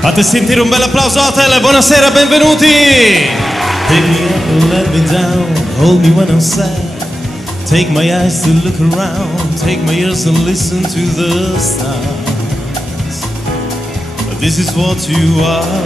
Fate sentire un bel applauso Hotel, buonasera, benvenuti! Take me up, let me down, hold me when I'm sad. Take my eyes to look around, take my ears and listen to the stars. This is what you are.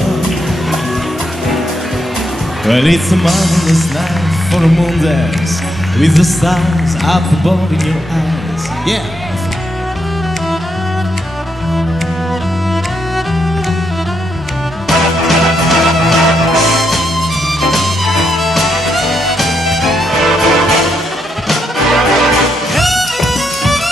Well, it's a marvelous night for a moon dance with the stars up above in your eyes. Yeah.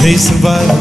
Hey survivor,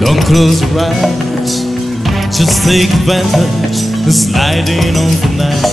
don't close your eyes. Just take advantage and slide in on the night.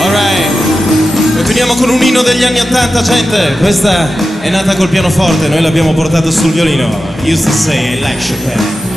Alright, continuiamo con un inno degli anni 80, gente. Questa è nata col pianoforte, noi l'abbiamo portata sul violino. Used to say I like Chopin.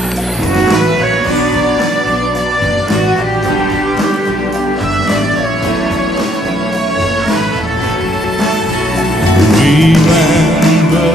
Remember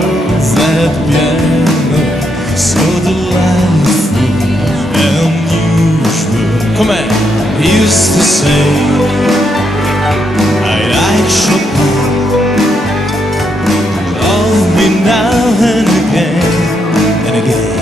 that piano, so delightful and? Used to say, I like Chopin. Love me now and again and again.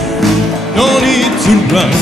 No need to run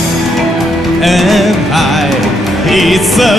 and hide. It's a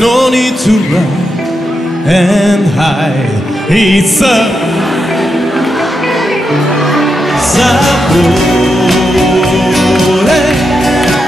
no need to run and hide. It's a sapore,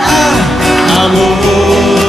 ah, amore,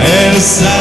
il sale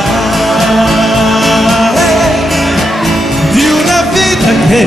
di una vita che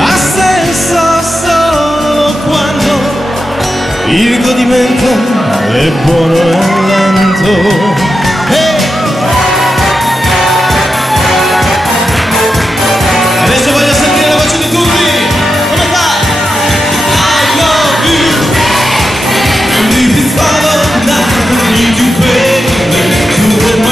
ha senso solo quando il godimento è buono e lento.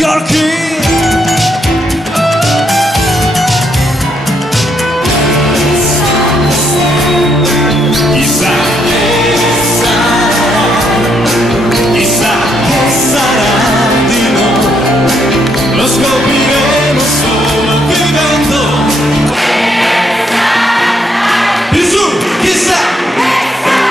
Your king.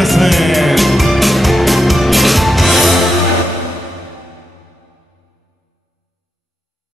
sing.